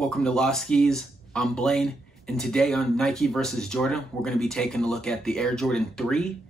Welcome to Lost Skis. I'm Blaine, and today on Nike versus Jordan, we're going to be taking a look at the Air Jordan 3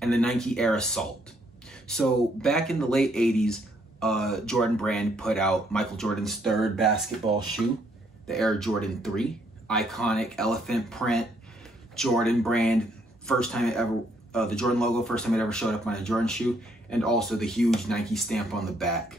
and the Nike Air Assault. So, back in the late 80s, uh, Jordan Brand put out Michael Jordan's third basketball shoe, the Air Jordan 3. Iconic elephant print, Jordan Brand, first time it ever, uh, the Jordan logo, first time it ever showed up on a Jordan shoe, and also the huge Nike stamp on the back.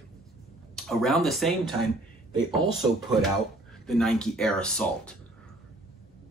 Around the same time, they also put out the Nike Air Assault.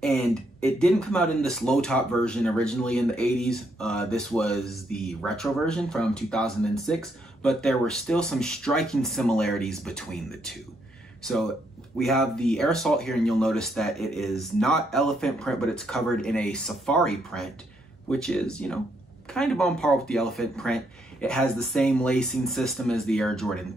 And it didn't come out in this low top version originally in the 80s. Uh, this was the retro version from 2006, but there were still some striking similarities between the two. So we have the Air Assault here, and you'll notice that it is not elephant print, but it's covered in a safari print, which is, you know, kind of on par with the elephant print. It has the same lacing system as the Air Jordan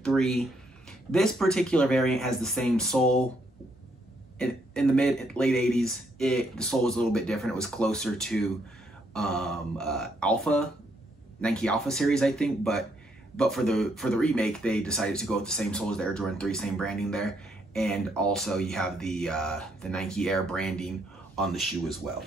3. This particular variant has the same sole in, the mid late 80s, it the sole was a little bit different. It was closer to um, uh, Alpha, Nike Alpha series, I think. But but for the for the remake, they decided to go with the same sole as the Air Jordan 3, same branding there, and also you have the uh, the Nike Air branding on the shoe as well.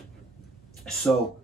So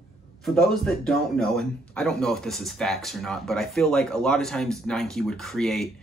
for those that don't know, and I don't know if this is facts or not, but I feel like a lot of times Nike would create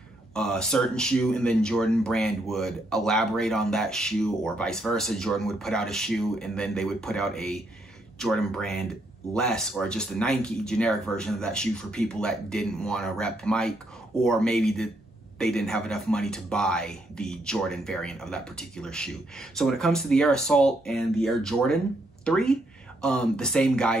a certain shoe and then Jordan brand would elaborate on that shoe or vice versa. Jordan would put out a shoe and then they would put out a Jordan brand less or just a Nike generic version of that shoe for people that didn't want to rep Mike or maybe that they didn't have enough money to buy the Jordan variant of that particular shoe. So when it comes to the Air Assault and the Air Jordan 3, um, the same guy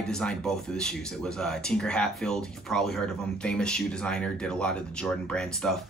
designed both of the shoes. It was uh, Tinker Hatfield. You've probably heard of him, famous shoe designer, did a lot of the Jordan brand stuff.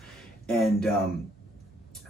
And um,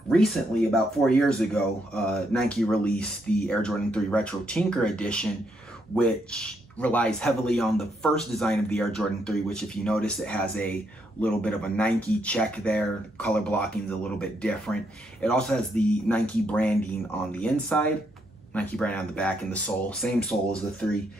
recently, about four years ago, uh, Nike released the Air Jordan 3 Retro Tinker Edition, which relies heavily on the first design of the Air Jordan 3, which if you notice, it has a little bit of a Nike check there. Color blocking is a little bit different. It also has the Nike branding on the inside, Nike brand on the back and the sole, same sole as the 3.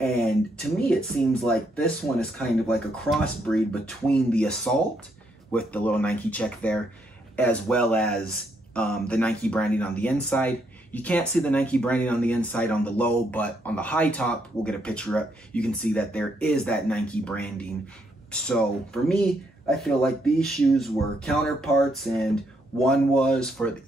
And to me, it seems like this one is kind of like a crossbreed between the Assault with the little Nike check there, as well as um, the Nike branding on the inside. You can't see the Nike branding on the inside on the low, but on the high top, we'll get a picture up. You can see that there is that Nike branding. So for me, I feel like these shoes were counterparts and one was for the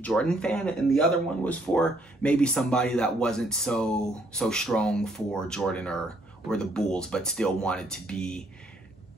Jordan fan and the other one was for maybe somebody that wasn't so so strong for Jordan or or the Bulls, but still wanted to be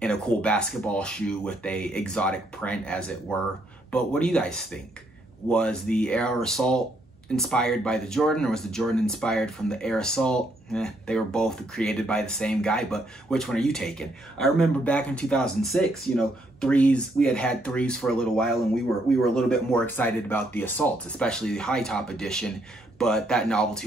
in a cool basketball shoe with a exotic print as it were. But what do you guys think? Was the Air Assault inspired by the Jordan or was the Jordan inspired from the Air Assault? Eh, they were both created by the same guy, but which one are you taking? I remember back in 2006, you know, threes, we had had threes for a little while and we were we were a little bit more excited about the Assaults, especially the high top edition, but that novelty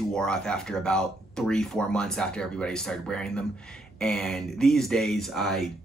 wore off after about three, four months after everybody started wearing them. And these days, I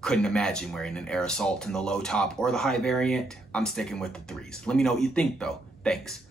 couldn't imagine wearing an Air Assault in the low top or the high variant. I'm sticking with the threes. Let me know what you think though. Thanks.